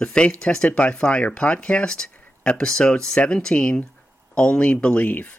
the Faith Tested by Fire podcast, episode 17 Only Believe.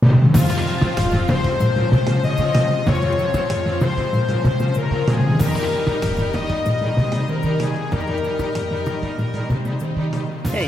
Hey,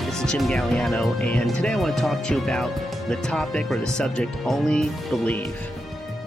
this is Jim Galliano, and today I want to talk to you about the topic or the subject Only Believe.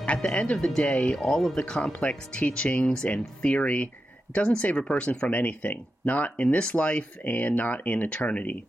At the end of the day, all of the complex teachings and theory doesn't save a person from anything, not in this life and not in eternity.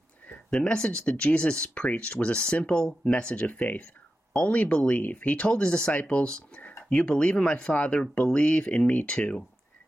The message that Jesus preached was a simple message of faith. Only believe. He told his disciples, You believe in my Father, believe in me too.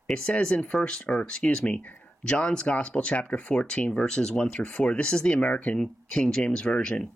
It says in first, or excuse me, John's Gospel, chapter 14, verses 1 through 4. This is the American King James Version.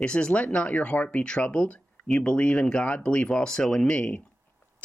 It says, Let not your heart be troubled. You believe in God, believe also in me.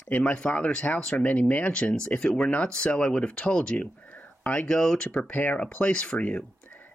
In my Father's house are many mansions. If it were not so, I would have told you. I go to prepare a place for you.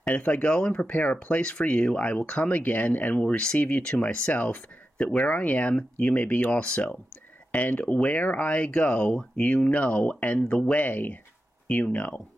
And if I go and prepare a place for you, I will come again and will receive you to myself, that where I am, you may be also. And where I go, you know, and the way you know.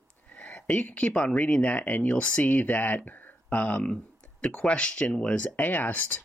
And you can keep on reading that, and you'll see that um, the question was asked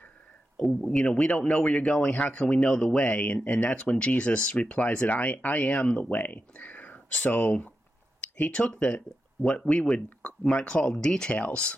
you know, we don't know where you're going. How can we know the way? And, and that's when Jesus replies that I, I am the way. So he took the what we would might call details.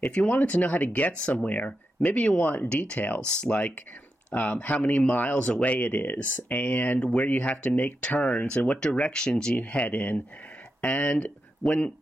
If you wanted to know how to get somewhere, maybe you want details like um, how many miles away it is and where you have to make turns and what directions you head in. And when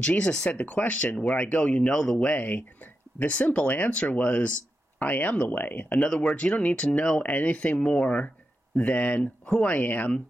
Jesus said the question, Where I go, you know the way, the simple answer was I am the way. In other words, you don't need to know anything more than who I am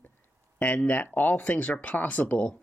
and that all things are possible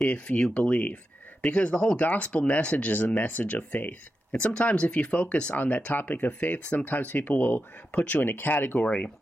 if you believe. Because the whole gospel message is a message of faith. And sometimes, if you focus on that topic of faith, sometimes people will put you in a category.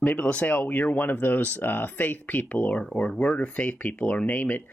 Maybe they'll say, oh, you're one of those uh, faith people or, or word of faith people or name it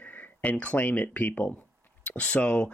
and claim it people. So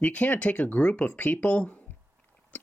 you can't take a group of people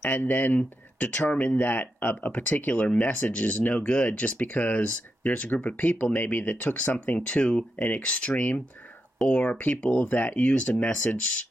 and then determine that a, a, particular message is no good just because there's a group of people maybe that took something to an extreme or people that used a message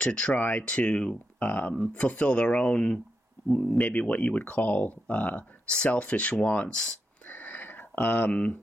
to try to um, fulfill their own maybe what you would call uh, selfish wants. Um,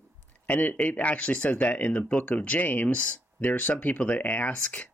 and it, it actually says that in the book of james there are some people that ask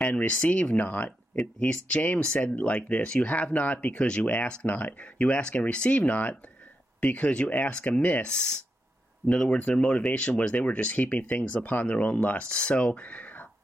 and receive not it, he's James said like this: "You have not because you ask not. You ask and receive not because you ask amiss." In other words, their motivation was they were just heaping things upon their own lusts. So,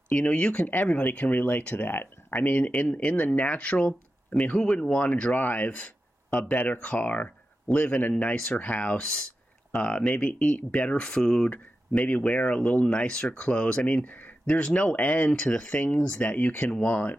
you know, you can everybody can relate to that. I mean, in in the natural, I mean, who wouldn't want to drive a better car, live in a nicer house, uh, maybe eat better food, maybe wear a little nicer clothes? I mean, there's no end to the things that you can want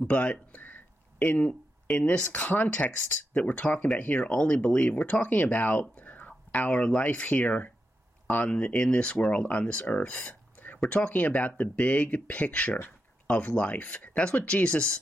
but in in this context that we're talking about here, only believe, we're talking about our life here on in this world, on this earth. We're talking about the big picture of life. That's what Jesus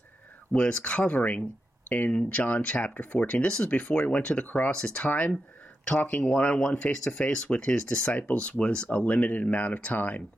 was covering in John chapter 14. This is before he went to the cross. His time talking one on one, face to face with his disciples was a limited amount of time.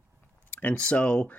And so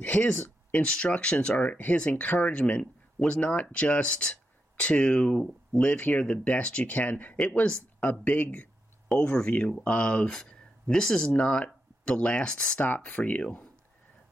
his instructions or his encouragement was not just to live here the best you can. It was a big overview of this is not the last stop for you.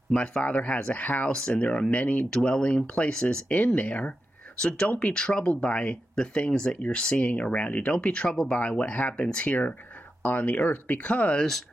My father has a house and there are many dwelling places in there. So don't be troubled by the things that you're seeing around you. Don't be troubled by what happens here on the earth because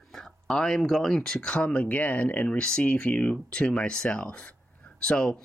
I'm going to come again and receive you to myself. So,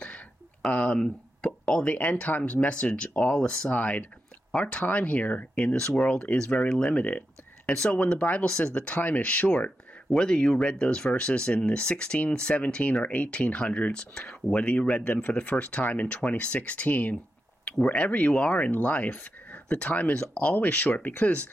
um, all the end times message all aside, our time here in this world is very limited. And so when the Bible says the time is short, whether you read those verses in the 16, 17, or 1800s, whether you read them for the first time in 2016, wherever you are in life, the time is always short because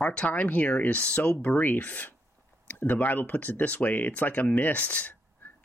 our time here is so brief. The Bible puts it this way it's like a mist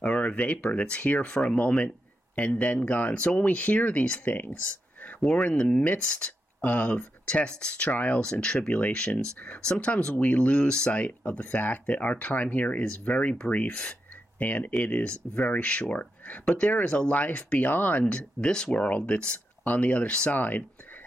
or a vapor that's here for a moment and then gone. So when we hear these things, we're in the midst of tests, trials, and tribulations. Sometimes we lose sight of the fact that our time here is very brief and it is very short. But there is a life beyond this world that's on the other side.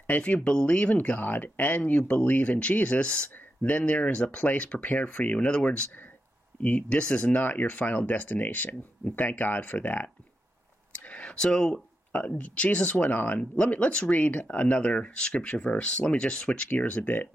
And if you believe in God and you believe in Jesus, then there is a place prepared for you. In other words, this is not your final destination. And thank God for that. So uh, Jesus went on. Let me let's read another scripture verse. Let me just switch gears a bit.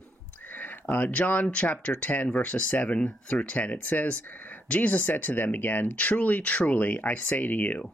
Uh, John chapter 10, verses 7 through 10. It says, Jesus said to them again, Truly, truly, I say to you.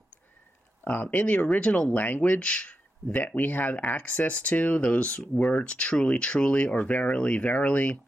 Um, in the original language that we have access to, those words truly, truly, or verily, verily,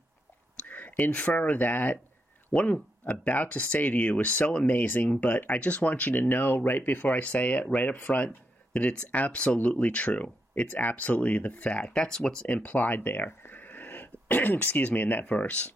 infer that what I'm about to say to you is so amazing, but I just want you to know right before I say it, right up front, that it's absolutely true. It's absolutely the fact. That's what's implied there. excuse me, in that verse.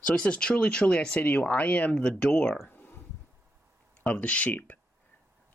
So he says, Truly, truly, I say to you, I am the door of the sheep.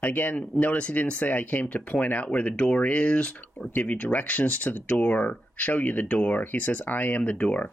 Again, notice he didn't say I came to point out where the door is or give you directions to the door, show you the door. He says, I am the door.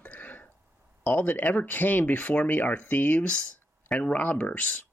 All that ever came before me are thieves and robbers,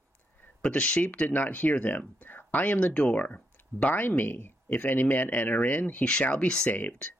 but the sheep did not hear them. I am the door. By me, if any man enter in, he shall be saved,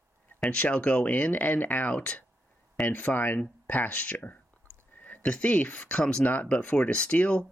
and shall go in and out and find pasture. The thief comes not but for to steal,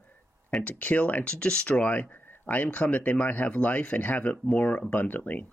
and to kill, and to destroy. I am come that they might have life and have it more abundantly.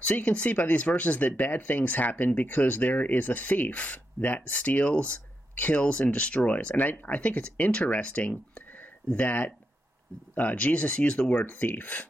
So you can see by these verses that bad things happen because there is a thief that steals, kills, and destroys. And I, I think it's interesting that uh, Jesus used the word thief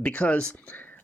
because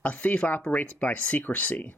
a thief operates by secrecy.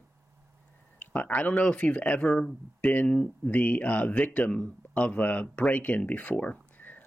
I don't know if you've ever been the uh, victim of a break in before,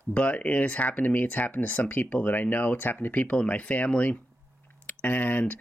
but it has happened to me. It's happened to some people that I know. It's happened to people in my family. And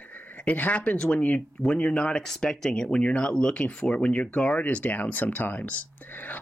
it happens when you when you're not expecting it, when you're not looking for it, when your guard is down sometimes.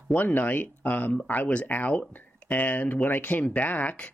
One night, um, I was out, and when I came back,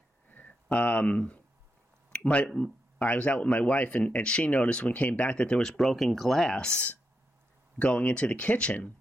um, my I was out with my wife, and, and she noticed when came back that there was broken glass going into the kitchen.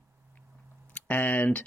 And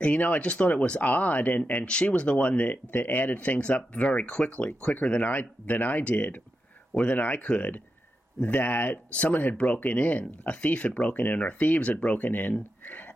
you know, I just thought it was odd, and, and she was the one that, that added things up very quickly, quicker than I than I did, or than I could. That someone had broken in, a thief had broken in, or thieves had broken in,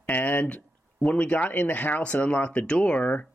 and when we got in the house and unlocked the door,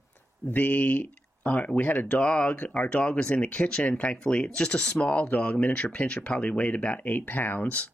the uh, we had a dog. Our dog was in the kitchen. Thankfully, it's just a small dog, a miniature pinscher, probably weighed about eight pounds.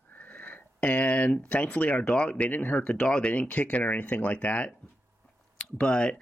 And thankfully, our dog, they didn't hurt the dog, they didn't kick it or anything like that. But,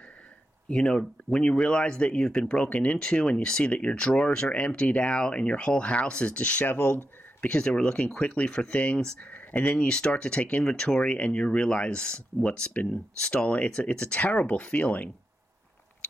you know, when you realize that you've been broken into and you see that your drawers are emptied out and your whole house is disheveled because they were looking quickly for things, and then you start to take inventory and you realize what's been stolen, it's a, it's a terrible feeling.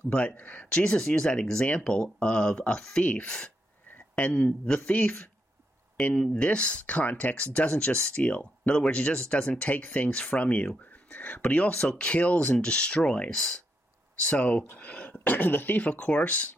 But Jesus used that example of a thief, and the thief in this context doesn't just steal. In other words, he just doesn't take things from you, but he also kills and destroys. So the thief, of course,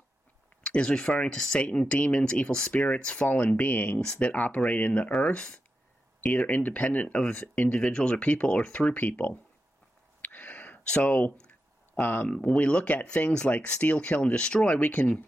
is referring to Satan, demons, evil spirits, fallen beings that operate in the earth, either independent of individuals or people or through people. So um, when we look at things like steal, kill, and destroy, we can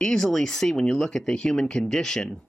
easily see when you look at the human condition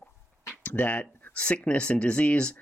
that sickness and disease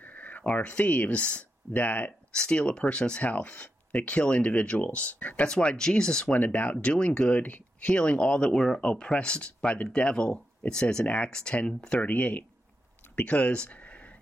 are thieves that steal a person's health, that kill individuals. That's why Jesus went about doing good, healing all that were oppressed by the devil, it says in Acts 10:38. Because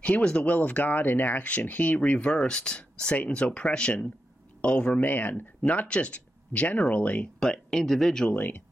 he was the will of God in action. He reversed Satan's oppression over man, not just generally, but individually.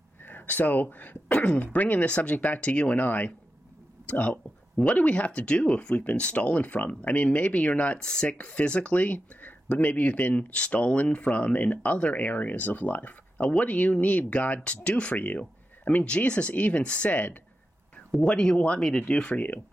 So, bringing this subject back to you and I, uh, what do we have to do if we've been stolen from? I mean, maybe you're not sick physically, but maybe you've been stolen from in other areas of life. Uh, what do you need God to do for you? I mean, Jesus even said, What do you want me to do for you?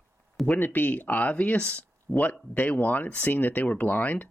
Wouldn't it be obvious what they wanted, seeing that they were blind?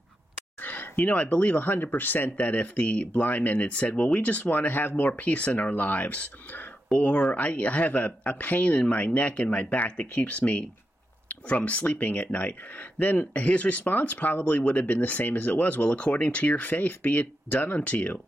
You know, I believe 100% that if the blind men had said, Well, we just want to have more peace in our lives, or I have a, a pain in my neck and my back that keeps me from sleeping at night, then his response probably would have been the same as it was. Well, according to your faith, be it done unto you.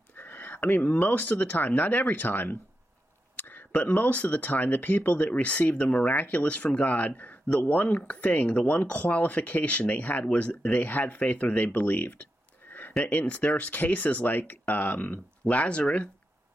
I mean, most of the time, not every time, But most of the time, the people that received the miraculous from God, the one thing, the one qualification they had was they had faith or they believed. In, there's cases like um, Lazarus,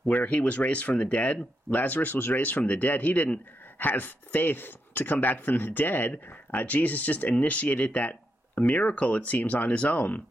where he was raised from the dead. Lazarus was raised from the dead. He didn't have faith to come back from the dead. Uh, Jesus just initiated that miracle, it seems, on his own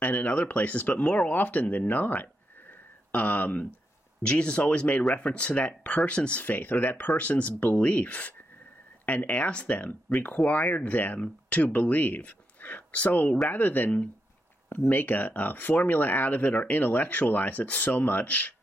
and in other places. But more often than not, um, Jesus always made reference to that person's faith or that person's belief and asked them, required them to believe. So rather than make a, a formula out of it or intellectualize it so much,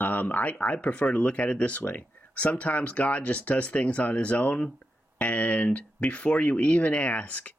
um, I, I prefer to look at it this way. Sometimes God just does things on his own, and before you even ask,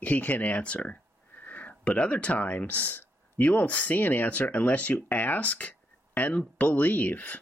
he can answer. But other times, you won't see an answer unless you ask and believe.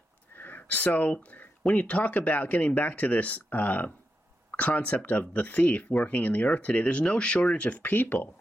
So, when you talk about getting back to this uh, concept of the thief working in the earth today, there's no shortage of people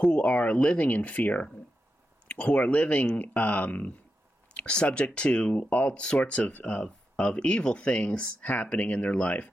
who are living in fear, who are living um, subject to all sorts of, of, of evil things happening in their life.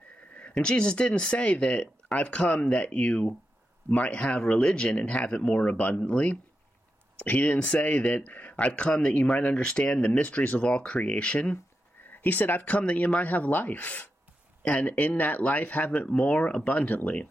And Jesus didn't say that I've come that you might have religion and have it more abundantly. He didn't say that I've come that you might understand the mysteries of all creation. He said, I've come that you might have life, and in that life have it more abundantly.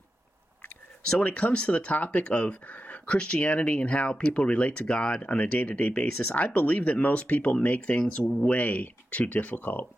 So, when it comes to the topic of Christianity and how people relate to God on a day to day basis, I believe that most people make things way too difficult.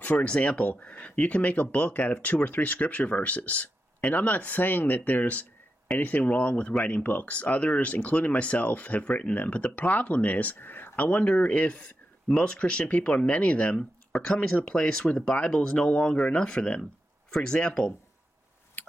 For example, you can make a book out of two or three scripture verses. And I'm not saying that there's anything wrong with writing books. Others, including myself, have written them. But the problem is, I wonder if most Christian people, or many of them, are coming to the place where the Bible is no longer enough for them. For example,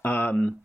um,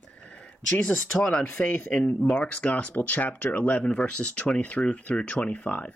Jesus taught on faith in Mark's Gospel, chapter 11, verses 23 through 25.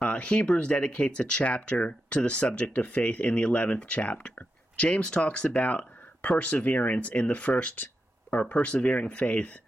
Uh, Hebrews dedicates a chapter to the subject of faith in the 11th chapter. James talks about perseverance in the first or persevering faith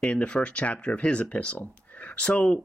in the first chapter of his epistle. So,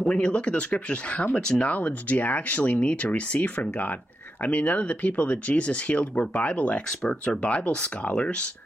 when you look at the scriptures, how much knowledge do you actually need to receive from God? I mean, none of the people that Jesus healed were Bible experts or Bible scholars.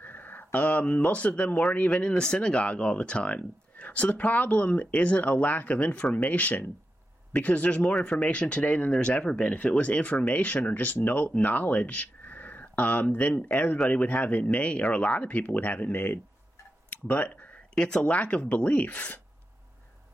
Um, most of them weren't even in the synagogue all the time. So the problem isn't a lack of information, because there's more information today than there's ever been. If it was information or just no knowledge, um, then everybody would have it made, or a lot of people would have it made. But it's a lack of belief.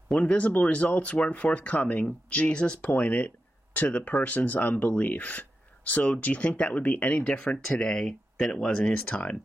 When visible results weren't forthcoming, Jesus pointed to the person's unbelief. So, do you think that would be any different today than it was in his time?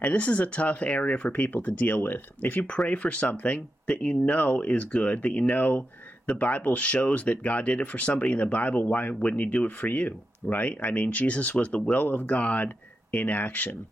And this is a tough area for people to deal with. If you pray for something that you know is good, that you know the Bible shows that God did it for somebody in the Bible, why wouldn't He do it for you? Right? I mean, Jesus was the will of God in action.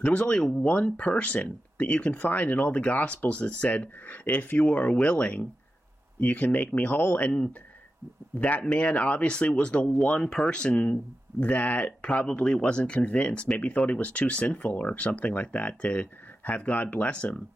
There was only one person that you can find in all the Gospels that said, If you are willing, you can make me whole. And that man obviously was the one person that probably wasn't convinced, maybe thought he was too sinful or something like that to have God bless him.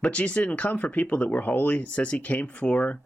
But Jesus didn't come for people that were holy. It says he came for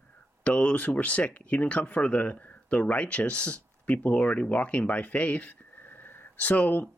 those who were sick. He didn't come for the, the righteous, people who are already walking by faith. So,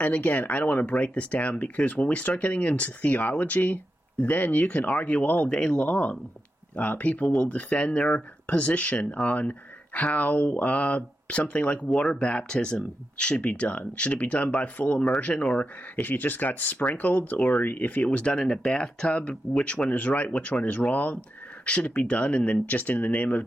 and again, I don't want to break this down because when we start getting into theology, then you can argue all day long. Uh, people will defend their position on how uh, something like water baptism should be done. Should it be done by full immersion, or if you just got sprinkled, or if it was done in a bathtub, which one is right, which one is wrong? Should it be done in the, just in the name of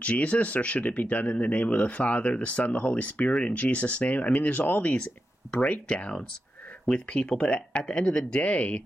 Jesus, or should it be done in the name of the Father, the Son, the Holy Spirit, in Jesus' name? I mean, there's all these breakdowns with people, but at, the end of the day,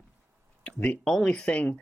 the only thing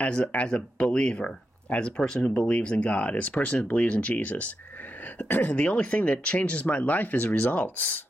as a, as a believer, as a person who believes in God, as a person who believes in Jesus, the only thing that changes my life is results.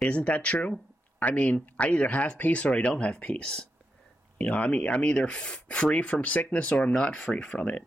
Isn't that true? I mean, I either have peace or I don't have peace. You know, I'm I'm either f- free from sickness or I'm not free from it.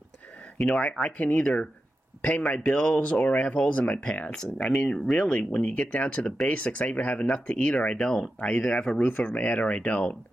You know, I, I can either pay my bills or I have holes in my pants. And I mean, really, when you get down to the basics, I either have enough to eat or I don't. I either have a roof over my head or I don't.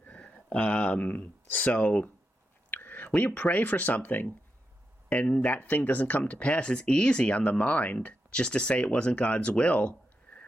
Um, so when you pray for something and that thing doesn't come to pass, it's easy on the mind just to say it wasn't God's will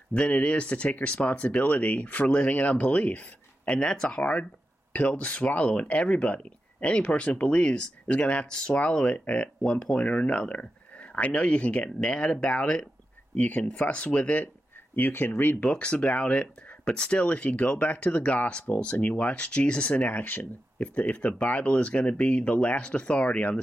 than it is to take responsibility for living in unbelief. And that's a hard pill to swallow. And everybody, any person who believes, is going to have to swallow it at one point or another. I know you can get mad about it, you can fuss with it, you can read books about it, but still, if you go back to the Gospels and you watch Jesus in action, if the, if the Bible is going to be the last authority on the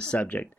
subject,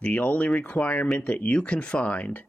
the only requirement that you can find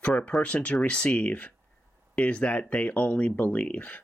for a person to receive is that they only believe.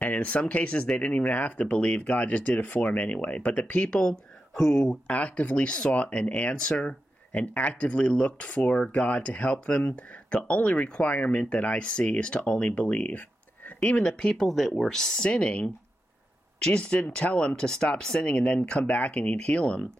And in some cases, they didn't even have to believe. God just did it for them anyway. But the people who actively sought an answer and actively looked for God to help them, the only requirement that I see is to only believe. Even the people that were sinning, Jesus didn't tell them to stop sinning and then come back and he'd heal them.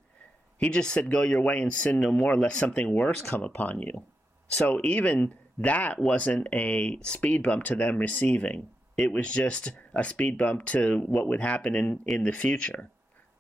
He just said, Go your way and sin no more, lest something worse come upon you. So even that wasn't a speed bump to them receiving. It was just a speed bump to what would happen in, in the future.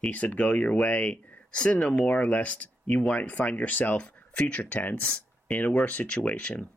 He said, Go your way, sin no more, lest you might find yourself, future tense, in a worse situation.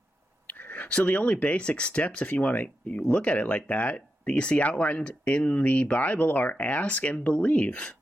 So the only basic steps, if you want to look at it like that, that you see outlined in the Bible are ask and believe.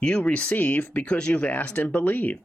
You receive because you've asked and believed,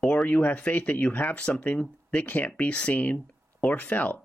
or you have faith that you have something that can't be seen or felt.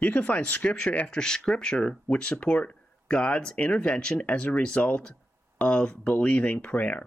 You can find scripture after scripture which support God's intervention as a result of believing prayer.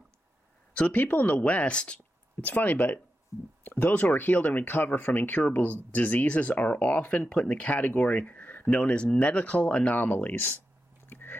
So the people in the West, it's funny, but those who are healed and recover from incurable diseases are often put in the category known as medical anomalies.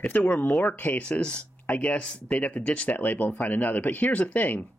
If there were more cases, I guess they'd have to ditch that label and find another. But here's the thing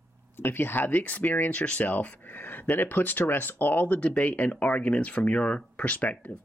if you have the experience yourself, then it puts to rest all the debate and arguments from your perspective.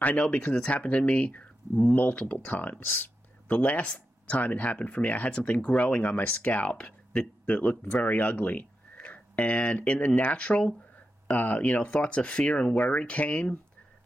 I know because it's happened to me multiple times. The last time it happened for me, I had something growing on my scalp that, that looked very ugly. And in the natural, uh, you know, thoughts of fear and worry came.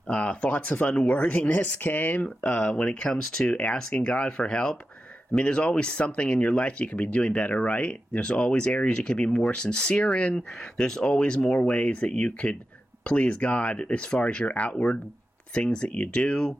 Uh, thoughts of unworthiness came uh, when it comes to asking God for help. I mean, there's always something in your life you could be doing better, right? There's always areas you could be more sincere in. There's always more ways that you could please God as far as your outward things that you do.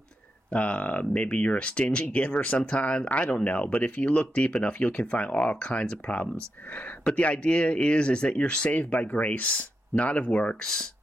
Uh, maybe you're a stingy giver sometimes. I don't know, but if you look deep enough, you can find all kinds of problems. But the idea is is that you're saved by grace, not of works,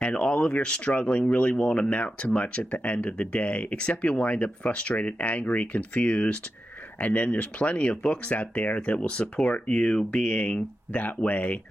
and all of your struggling really won't amount to much at the end of the day, except you'll wind up frustrated, angry, confused, and then there's plenty of books out there that will support you being that way.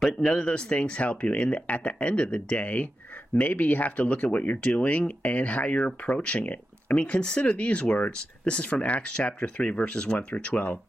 But none of those things help you. In the, at the end of the day, maybe you have to look at what you're doing and how you're approaching it. I mean, consider these words. This is from Acts chapter 3, verses 1 through 12.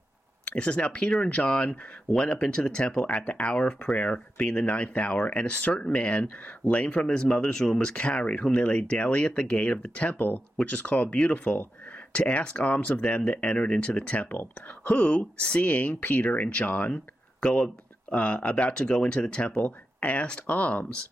It says, Now Peter and John went up into the temple at the hour of prayer, being the ninth hour, and a certain man, lame from his mother's womb, was carried, whom they laid daily at the gate of the temple, which is called Beautiful, to ask alms of them that entered into the temple. Who, seeing Peter and John go uh, about to go into the temple, asked alms.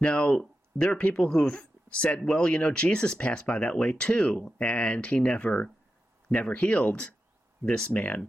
Now, there are people who've said, well, you know, Jesus passed by that way too, and he never, never healed this man.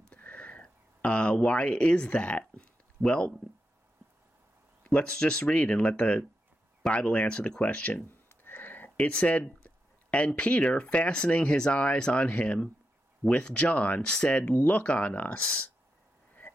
Uh, why is that? Well, let's just read and let the Bible answer the question. It said, And Peter, fastening his eyes on him with John, said, Look on us.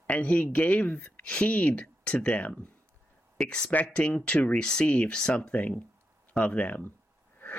And he gave heed to them, expecting to receive something of them.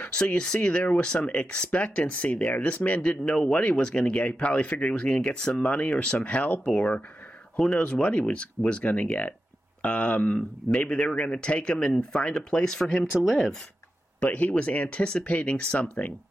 So you see, there was some expectancy there. This man didn't know what he was going to get. He probably figured he was going to get some money or some help, or who knows what he was was going to get. Um, maybe they were going to take him and find a place for him to live, but he was anticipating something.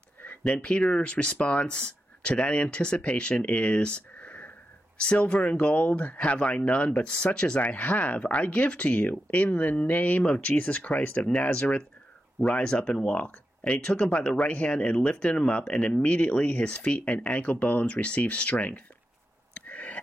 Then Peter's response to that anticipation is. Silver and gold have I none, but such as I have, I give to you. In the name of Jesus Christ of Nazareth, rise up and walk. And he took him by the right hand and lifted him up, and immediately his feet and ankle bones received strength.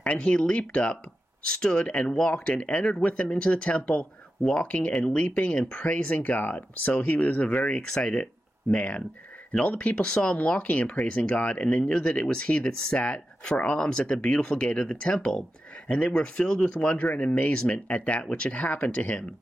And he leaped up, stood, and walked, and entered with them into the temple, walking and leaping and praising God. So he was a very excited man. And all the people saw him walking and praising God, and they knew that it was he that sat for alms at the beautiful gate of the temple. And they were filled with wonder and amazement at that which had happened to him.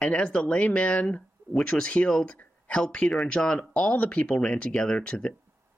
And as the lame man which was healed helped Peter and John, all the people ran together to, the,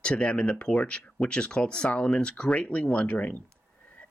to them in the porch, which is called Solomon's, greatly wondering.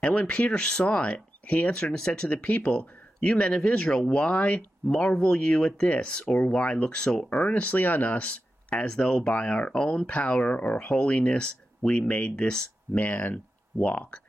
And when Peter saw it, he answered and said to the people, You men of Israel, why marvel you at this, or why look so earnestly on us, as though by our own power or holiness we made this man walk?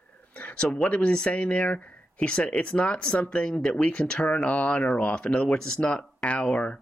So, what was he saying there? He said, It's not something that we can turn on or off. In other words, it's not our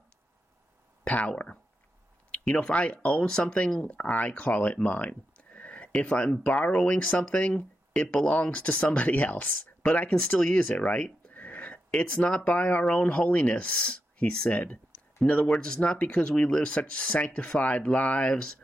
power. You know, if I own something, I call it mine. If I'm borrowing something, it belongs to somebody else, but I can still use it, right? It's not by our own holiness, he said. In other words, it's not because we live such sanctified lives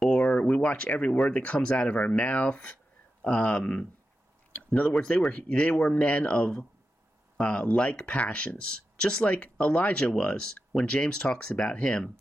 or we watch every word that comes out of our mouth. Um, in other words, they were they were men of uh, like passions, just like Elijah was when James talks about him.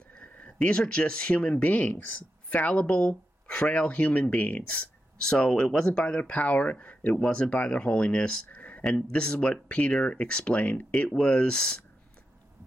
These are just human beings, fallible, frail human beings. So it wasn't by their power, it wasn't by their holiness. And this is what Peter explained. It was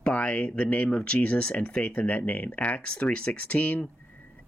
by the name of Jesus and faith in that name. Acts 3:16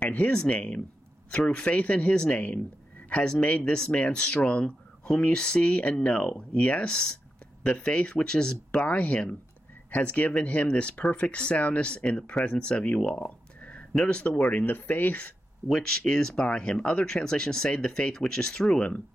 and his name through faith in his name has made this man strong whom you see and know. Yes, the faith which is by him has given him this perfect soundness in the presence of you all. Notice the wording, the faith which is by him. Other translations say the faith which is through him.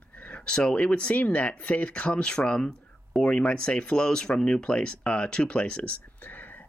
So it would seem that faith comes from, or you might say flows from new place, uh, two places.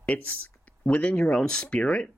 It's within your own spirit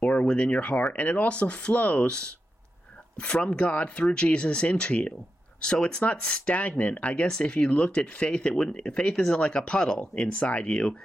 or within your heart, and it also flows from God through Jesus into you. So it's not stagnant. I guess if you looked at faith, it wouldn't. Faith isn't like a puddle inside you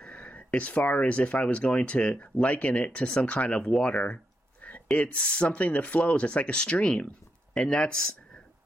as far as if I was going to liken it to some kind of water. It's something that flows. It's like a stream. And that's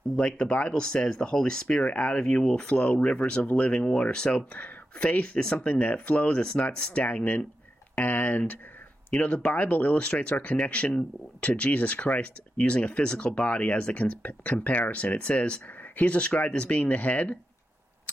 like the Bible says, the Holy Spirit out of you will flow rivers of living water. So faith is something that flows, it's not stagnant. And, you know, the Bible illustrates our connection to Jesus Christ using a physical body as the comparison. It says, He's described as being the head,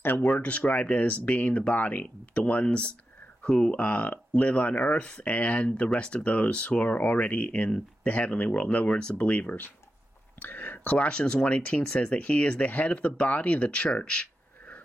and we're described as being the body, the ones who uh, live on earth and the rest of those who are already in the heavenly world. In other words, the believers. Colossians 1:18 says that he is the head of the body, the church.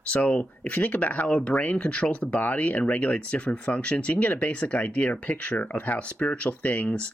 So, if you think about how a brain controls the body and regulates different functions, you can get a basic idea or picture of how spiritual things,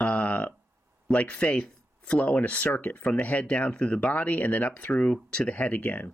uh, like faith, flow in a circuit from the head down through the body and then up through to the head again.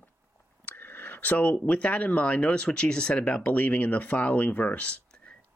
So, with that in mind, notice what Jesus said about believing in the following verse.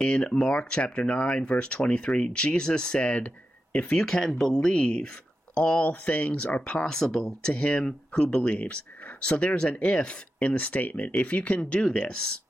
In Mark chapter 9, verse 23, Jesus said, If you can believe, all things are possible to him who believes. So, there's an if in the statement. If you can do this,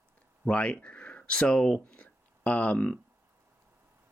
right? So, um,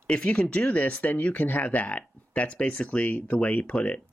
if you can do this, then you can have that. That's basically the way he put it.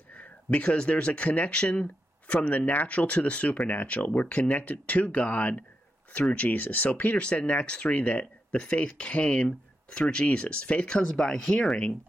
Because there's a connection from the natural to the supernatural. We're connected to God through Jesus. So Peter said in Acts 3 that the faith came through Jesus. Faith comes by hearing,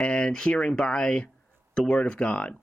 and hearing by the Word of God.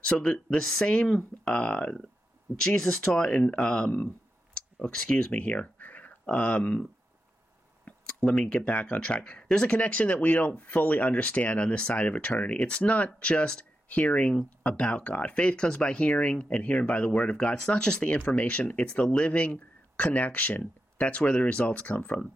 So the, the same uh, Jesus taught in, um, excuse me here. Um, let me get back on track. There's a connection that we don't fully understand on this side of eternity. It's not just hearing about God. Faith comes by hearing, and hearing by the word of God. It's not just the information, it's the living connection. That's where the results come from.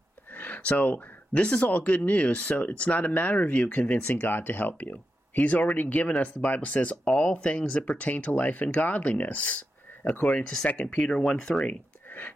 So, this is all good news. So, it's not a matter of you convincing God to help you. He's already given us, the Bible says, all things that pertain to life and godliness, according to 2 Peter 1 3.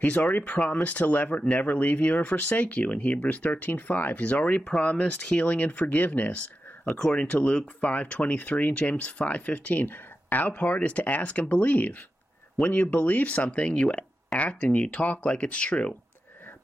He's already promised to never, never leave you or forsake you in Hebrews 13:5. He's already promised healing and forgiveness according to Luke 5:23 James 5:15. Our part is to ask and believe. When you believe something, you act and you talk like it's true.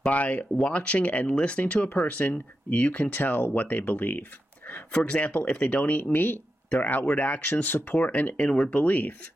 By watching and listening to a person, you can tell what they believe. For example, if they don't eat meat, their outward actions support an inward belief.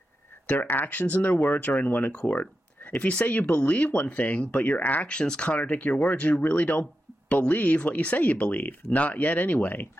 Their actions and their words are in one accord. If you say you believe one thing, but your actions contradict your words, you really don't believe what you say you believe. Not yet, anyway.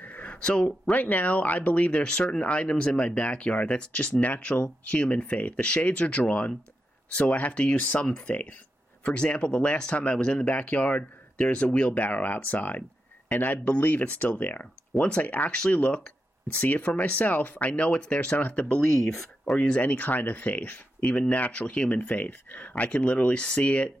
So, right now, I believe there are certain items in my backyard that's just natural human faith. The shades are drawn, so I have to use some faith. For example, the last time I was in the backyard, there's a wheelbarrow outside, and I believe it's still there. Once I actually look and see it for myself, I know it's there, so I don't have to believe or use any kind of faith, even natural human faith. I can literally see it,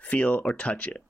feel, or touch it.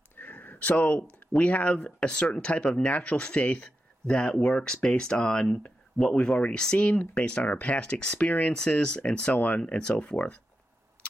So we have a certain type of natural faith that works based on what we've already seen, based on our past experiences, and so on and so forth.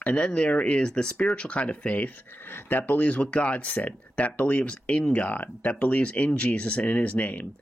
And then there is the spiritual kind of faith that believes what God said, that believes in God, that believes in Jesus and in his name.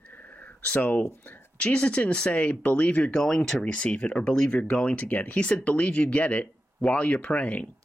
So Jesus didn't say, believe you're going to receive it or believe you're going to get it. He said, believe you get it while you're praying.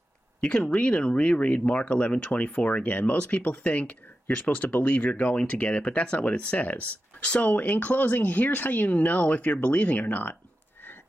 You can read and reread Mark 11 24 again. Most people think you're supposed to believe you're going to get it, but that's not what it says. So, in closing, here's how you know if you're believing or not.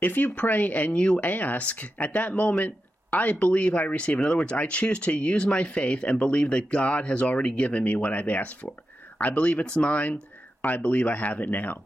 If you pray and you ask, at that moment, I believe I receive. In other words, I choose to use my faith and believe that God has already given me what I've asked for. I believe it's mine. I believe I have it now.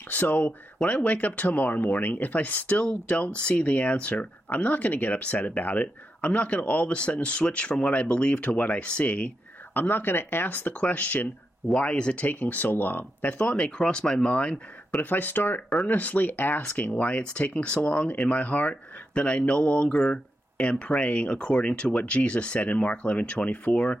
So when I wake up tomorrow morning, if I still don't see the answer, I'm not going to get upset about it. I'm not going to all of a sudden switch from what I believe to what I see. I'm not going to ask the question, why is it taking so long? That thought may cross my mind, but if I start earnestly asking why it's taking so long in my heart, then I no longer am praying according to what Jesus said in Mark 11 24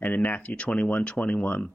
and in Matthew 21 21.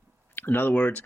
In other words,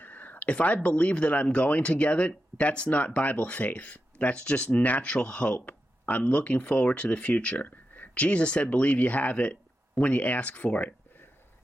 if I believe that I'm going to get it, that's not Bible faith. That's just natural hope. I'm looking forward to the future. Jesus said, believe you have it when you ask for it.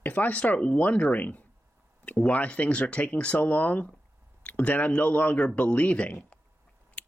If I start wondering why things are taking so long, then I'm no longer believing.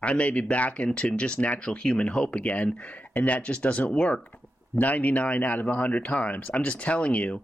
I may be back into just natural human hope again, and that just doesn't work 99 out of 100 times. I'm just telling you,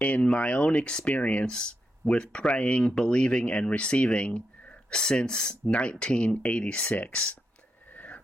in my own experience with praying, believing, and receiving since 1986.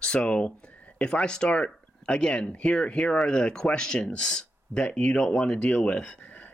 So if I start again, here here are the questions that you don't want to deal with.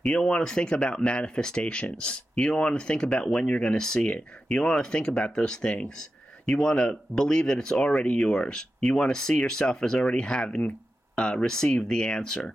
You don't want to think about manifestations. You don't want to think about when you're going to see it. You don't want to think about those things. You want to believe that it's already yours. You want to see yourself as already having uh, received the answer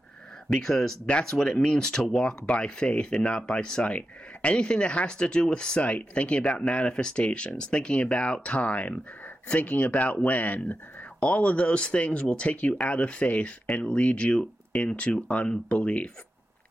because that's what it means to walk by faith and not by sight. Anything that has to do with sight, thinking about manifestations, thinking about time, thinking about when, all of those things will take you out of faith and lead you into unbelief.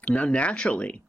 Now, naturally,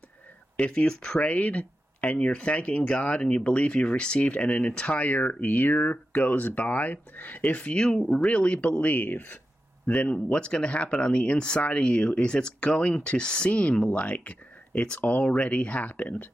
if you've prayed and you're thanking God and you believe you've received, and an entire year goes by, if you really believe, then what's going to happen on the inside of you is it's going to seem like it's already happened.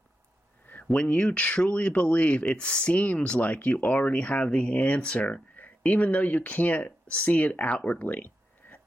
When you truly believe, it seems like you already have the answer, even though you can't see it outwardly.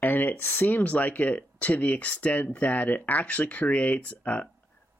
And it seems like it to the extent that it actually creates a,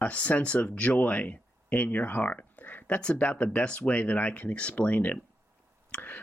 a sense of joy in your heart. That's about the best way that I can explain it.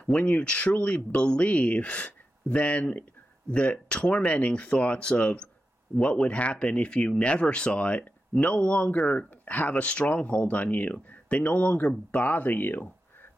When you truly believe, then the tormenting thoughts of what would happen if you never saw it no longer have a stronghold on you. They no longer bother you.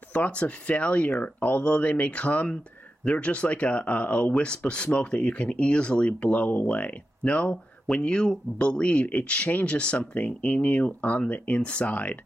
Thoughts of failure, although they may come, they're just like a, a, a wisp of smoke that you can easily blow away. No, when you believe, it changes something in you on the inside.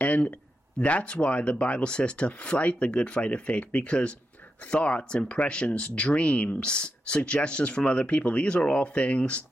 And that's why the Bible says to fight the good fight of faith, because thoughts, impressions, dreams, suggestions from other people, these are all things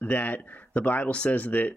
that the Bible says that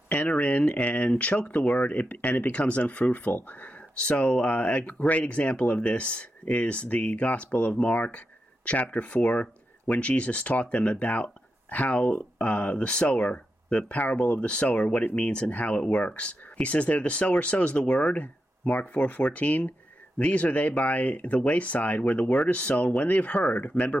enter in and choke the word and it becomes unfruitful. So, uh, a great example of this is the Gospel of Mark, chapter 4, when Jesus taught them about how uh, the sower, the parable of the sower, what it means and how it works. He says there, the sower sows the word, Mark 4:14. These are they by the wayside where the word is sown when they've heard. Remember,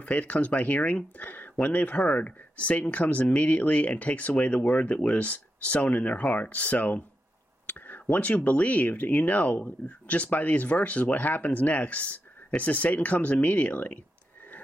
faith comes by hearing. When they've heard, Satan comes immediately and takes away the word that was sown in their hearts. So, once you've believed, you know just by these verses what happens next. It says Satan comes immediately.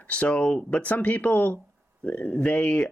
So, but some people, they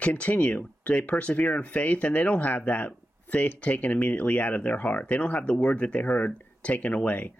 continue, they persevere in faith, and they don't have that faith taken immediately out of their heart. They don't have the word that they heard taken away.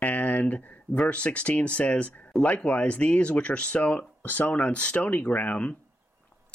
And verse 16 says, Likewise, these which are sow, sown on stony ground,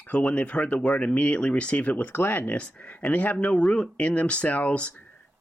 who when they've heard the word immediately receive it with gladness, and they have no root in themselves,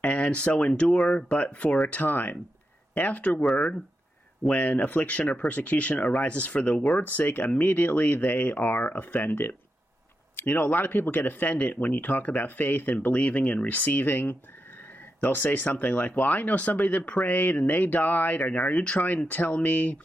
and so endure but for a time. afterward, when affliction or persecution arises for the word's sake, immediately they are offended. You know, a lot of people get offended when you talk about faith and believing and receiving. They'll say something like, Well, I know somebody that prayed and they died, and are you trying to tell me?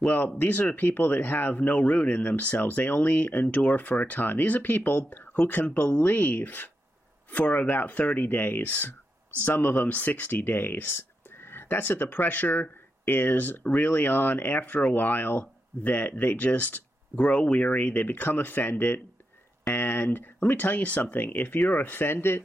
Well, these are people that have no root in themselves. They only endure for a time. These are people who can believe for about 30 days, some of them 60 days. That's that the pressure is really on after a while that they just grow weary, they become offended. And let me tell you something if you're offended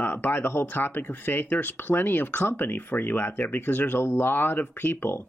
uh, by the whole topic of faith, there's plenty of company for you out there because there's a lot of people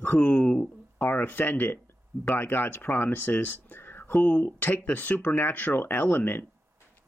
who are offended by God's promises, who take the supernatural element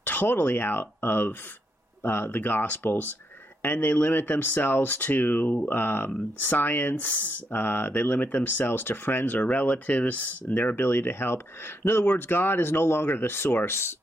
totally out of uh, the Gospels and they limit themselves to um, science. Uh, they limit themselves to friends or relatives and their ability to help. In other words, God is no longer the source.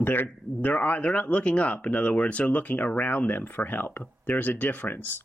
They're they're they're not looking up. In other words, they're looking around them for help. There's a difference.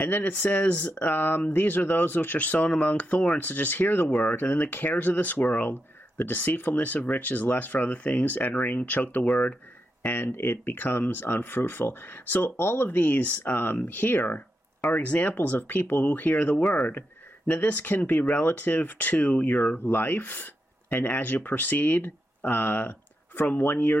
And then it says, um, These are those which are sown among thorns, so just hear the word, and then the cares of this world, the deceitfulness of riches, lust for other things, entering, choke the word, and it becomes unfruitful. So all of these um, here are examples of people who hear the word. Now, this can be relative to your life, and as you proceed uh, from one year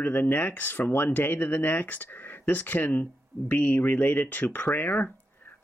to the next, from one day to the next, this can be related to prayer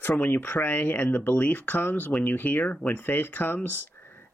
from when you pray and the belief comes, when you hear, when faith comes.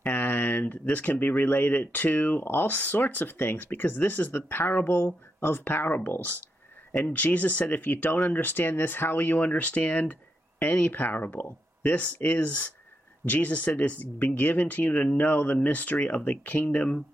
And this can be related to all sorts of things because this is the parable of parables. And Jesus said, if you don't understand this, how will you understand any parable? This is, Jesus said, it's been given to you to know the mystery of the kingdom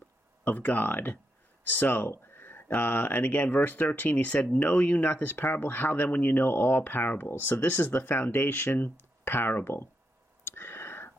of God. So, uh, and again, verse 13, he said, Know you not this parable? How then when you know all parables? So this is the foundation parable.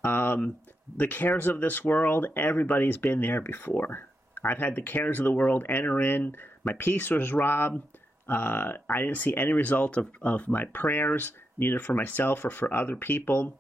Um, the cares of this world, everybody's been there before. I've had the cares of the world enter in. My peace was robbed. Uh, I didn't see any result of, of my prayers, neither for myself or for other people.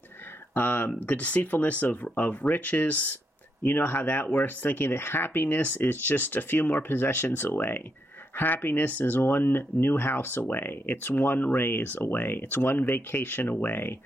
Um, the deceitfulness of, of riches, you know how that works, thinking that happiness is just a few more possessions away. Happiness is one new house away. It's one raise away. It's one vacation away.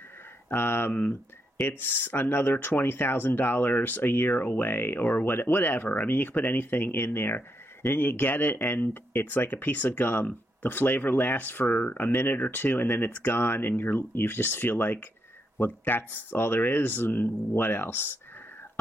Um, it's another twenty thousand dollars a year away, or what, whatever. I mean, you can put anything in there, and then you get it, and it's like a piece of gum. The flavor lasts for a minute or two, and then it's gone, and you're you just feel like, well, that's all there is, and what else?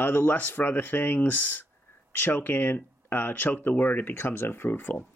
Uh, the lust for other things, choke in, uh, choke the word, it becomes unfruitful.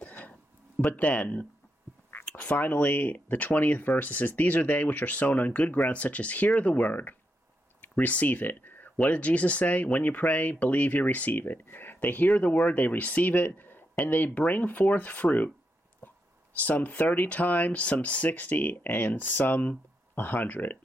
But then, finally, the 20th verse it says, These are they which are sown on good ground, such as hear the word, receive it. What did Jesus say? When you pray, believe you receive it. They hear the word, they receive it, and they bring forth fruit, some 30 times, some 60, and some 100.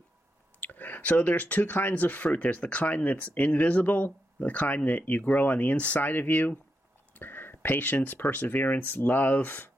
So there's two kinds of fruit. There's the kind that's invisible, the kind that you grow on the inside of you. Patience, perseverance, love,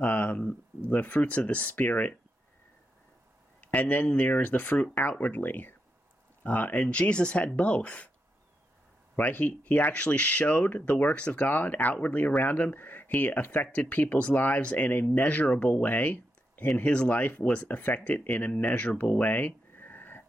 um, the fruits of the spirit. And then there's the fruit outwardly. Uh, and Jesus had both. Right? He, he actually showed the works of God outwardly around him. He affected people's lives in a measurable way, and his life was affected in a measurable way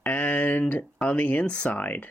and on the inside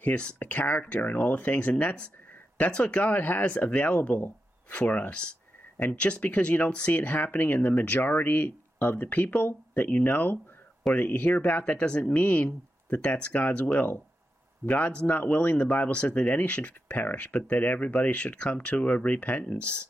his character and all the things. And that's that's what god has available for us. And just because you don't see it happening in the majority of the people that you know or that you hear about that doesn't mean that that's god's will. God's not willing the bible says that any should perish but that everybody should come to a repentance.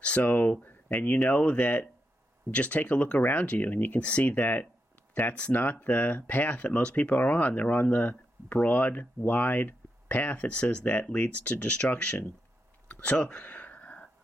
So and you know that just take a look around you and you can see that that's not the path that most people are on. They're on the broad, wide path that says that leads to destruction. So,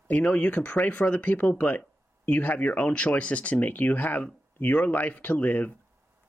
you know, you can pray for other people, but you have your own choices to make. You have your life to live.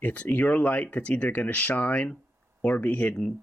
It's your light that's either going to shine or be hidden.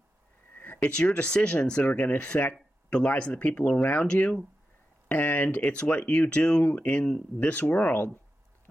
It's your decisions that are going to affect the lives of the people around you, and it's what you do in this world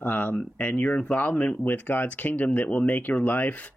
um, and your involvement with God's kingdom that will make your life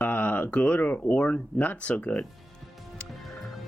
uh, good or, or not so good.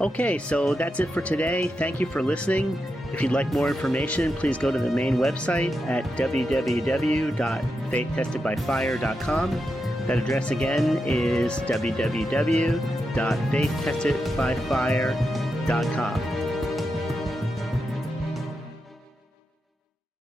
Okay, so that's it for today. Thank you for listening. If you'd like more information, please go to the main website at www.faithtestedbyfire.com. That address again is www.faithtestedbyfire.com.